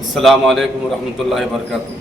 అస్సలం అయికం వరహమతుల్లా వబర్కాతు.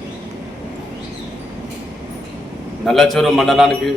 నల్లచెరు మండలానికి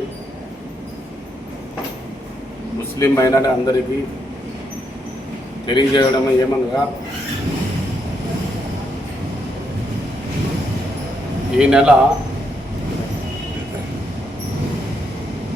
ముస్లిం మైనార్టీ అందరికీ తెలియజేయడం ఏమనగా ఈ నెల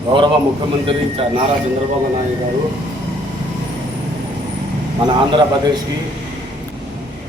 గౌరవ ముఖ్యమంత్రి చ- నారా చంద్రబాబు నాయుడు గారు మన ఆంధ్రప్రదేశ్కి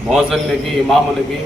మోజన్లకి ఇమాములకి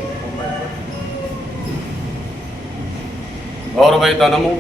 గౌరవైతనము.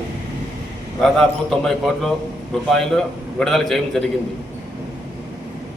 దాదాపు తొంభై కోట్ల రూపాయలు విడుదల చేయడం జరిగింది.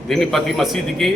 దీన్ని ప్రతి మసీదుకి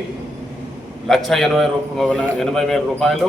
లక్ష ఎనభై రూపాయల ఎనభై వేల రూపాయలు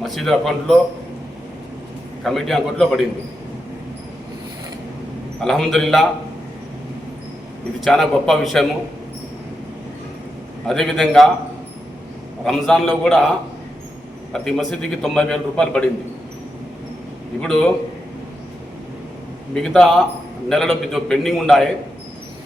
మసీదు అకౌంట్లో కమిటీ అకౌంట్లో పడింది. అల్హమ్దుల్లా ఇది చాలా గొప్ప విషయము. అదేవిధంగా రంజాన్లో కూడా ప్రతి మసీదుకి తొంభై వేల రూపాయలు పడింది. ఇప్పుడు మిగతా నెలలో ఇది పెండింగ్ ఉన్నాయి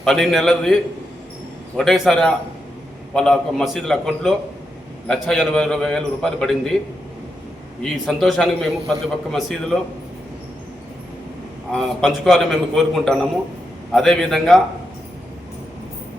పన్నెండు నెలలది ఒకటేసారి వాళ్ళ యొక్క మసీదుల అకౌంట్లో లక్ష ఎనభై ఇరవై వేల రూపాయలు పడింది. ఈ సంతోషానికి మేము ప్రతి ఒక్క మసీదులో పంచుకోవాలని మేము కోరుకుంటున్నాము. అదేవిధంగా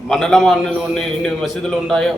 మండలంలోని ఎన్ని మసీదులు ఉన్నాయో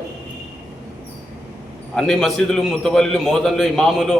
అన్ని మసీదులు ముత్తవల్లిలు మోదన్లు ఇమాములు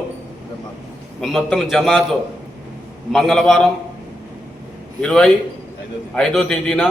మొత్తం జమాత్ మంగళవారం ఇరవై ఐదో తేదీన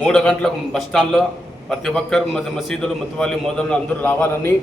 మూడు గంటల బస్టాండ్లో ప్రతి ఒక్కరు మసీదులు ముత్తవల్లి మోదన్లు అందరూ రావాలని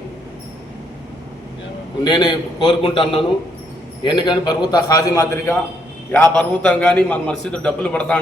నేనే కోరుకుంటున్నాను. ఎందుకంటే పర్వత హాజీ మాదిరిగా యా పర్వతం కానీ మన మసీదు డబ్బులు పడతా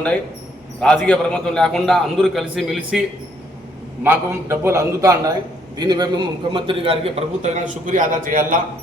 రాజకీయ ప్రమత్వం లేకుండా అందరూ కలిసి మెలిసి మాకు డబ్బులు అందుతా ఉన్నాయి దీని మేము ముఖ్యమంత్రి గారికి ప్రభుత్వం గారికి శుక్రియా చేయాలా?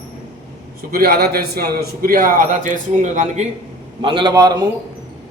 శుక్రియా ఆదా చేసుకున్న శుక్రియా ఆదా చేసుకునే దానికి మంగళవారము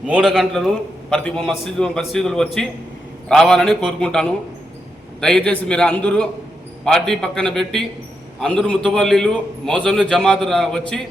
మూడు గంటలను ప్రతి మసీదు మసీదులు వచ్చి రావాలని కోరుకుంటాను. దయచేసి మీరు అందరూ పార్టీ పక్కన పెట్టి అందరూ ముత్తుపల్లిలు మోజన్లు జమాతు వచ్చి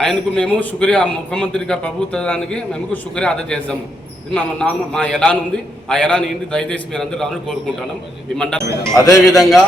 ఆయనకు మేము శుక్రియా ముఖ్యమంత్రిగా ప్రభుత్వానికి మేము శుక్రియా అదా చేద్దాము మా నామ మా ఎలాన్ ఉంది. ఆ ఎలాన్ ఏంటి? దయచేసి మీరు అందరూ రావాలని కోరుకుంటాను ఈ మండలం అదేవిధంగా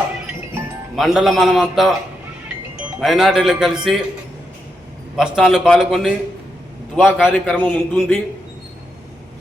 మండలం మనమంతా మైనార్టీలు కలిసి బస్టాండ్లో పాల్గొని దువా కార్యక్రమం ఉంటుంది.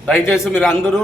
దయచేసి మీరు అందరూ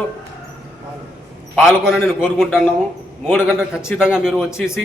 పాల్గొనని నేను కోరుకుంటున్నాము. మూడు గంటలు ఖచ్చితంగా మీరు వచ్చేసి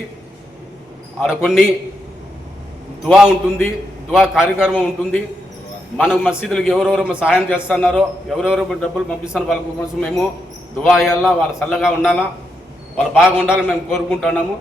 ఆడ కొన్ని దువా ఉంటుంది. దువా కార్యక్రమం ఉంటుంది. మన మసీదులకు ఎవరెవరు సహాయం చేస్తున్నారో ఎవరెవరు డబ్బులు పంపిస్తున్న వాళ్ళ కోసం మేము దువా అయ్యాలా వాళ్ళ చల్లగా ఉండాలా వాళ్ళు బాగా ఉండాలని మేము కోరుకుంటున్నాము.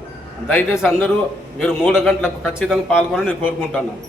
దయచేసి అందరూ మీరు మూడు గంటలకు ఖచ్చితంగా పాల్గొనని నేను కోరుకుంటున్నాను